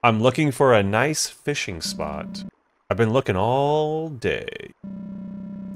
I'm looking for a nice fishing spot. I've been looking all day.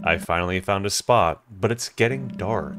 I finally found a spot, but it's getting dark.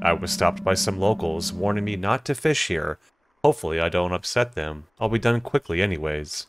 I was stopped by some locals warning me not to fish here. Hopefully I don't upset them. I'll be done quickly anyways.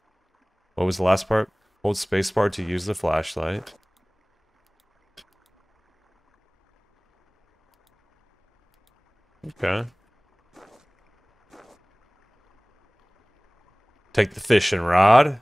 What was the last part? Hold spacebar to use the flashlight. Okay. Take the fishing rod.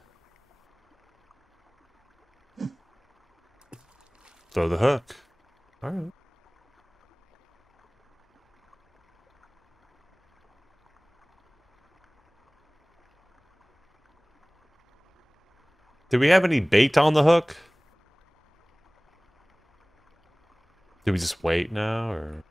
Throw the hook. Alright. Do we have any bait on the hook? Do we just wait now, or...?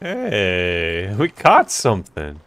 Hey, we caught something.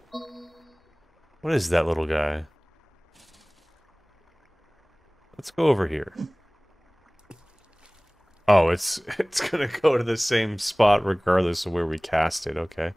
What is that little guy? Let's go over here. Oh, it's it's gonna go to the same spot regardless of where we cast it, okay.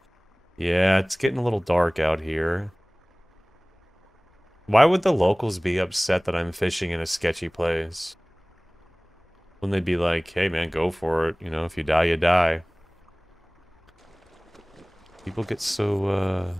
Yeah, it's getting a little dark out here. Why would the locals be upset that I'm fishing in a sketchy place? Wouldn't they be like, hey man, go for it, you know, if you die, you die. People get so, uh...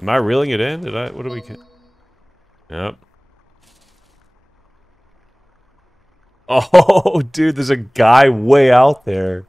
Am I reeling it in? Did I, what do we get? Yep. Oh, dude, there's a guy way out there.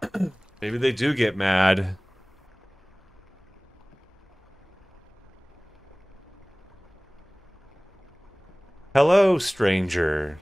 Maybe they do get mad. Hello, stranger.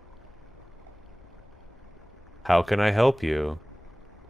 How can I help you?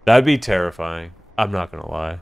That'd be terrifying. I'm not gonna lie.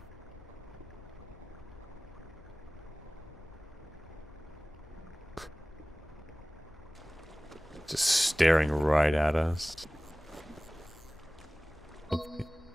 Just staring right at us.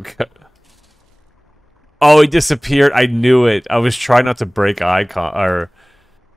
Okay. Oh, he disappeared. I knew it. I was trying not to break icon or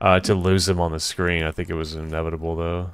uh, to lose him on the screen. I think it was inevitable though.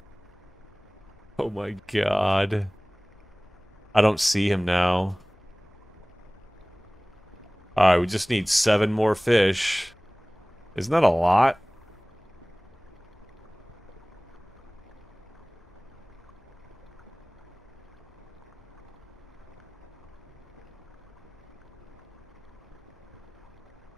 Oh my god. I don't see him now. Alright, we just need seven more fish. Isn't that a lot?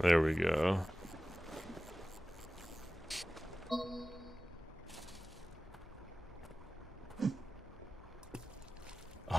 There we go.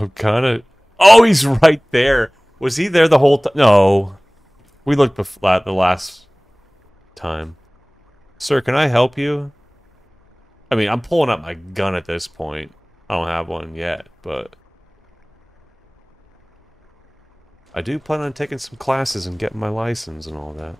I'm kind of... Oh, he's right there. Was he there the whole time? No. We looked before the last time. Sir, can I help you? I mean, I'm pulling up my gun at this point. I don't have one yet, but... I do plan on taking some classes and getting my license and all that.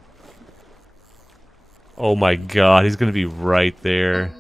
Oh my god, he's gonna be right there.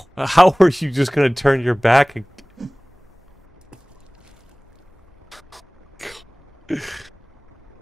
How are you just gonna turn your back?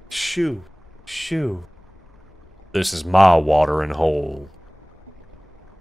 Shoo. Shoo. This is my watering hole.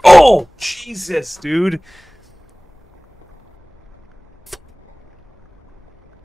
Oh, Jesus, dude.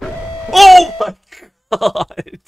Oh my god!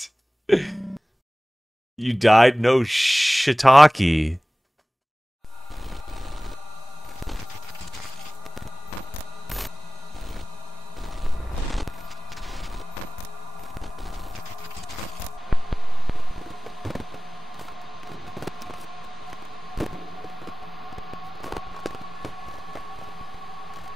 You died? No shiitake.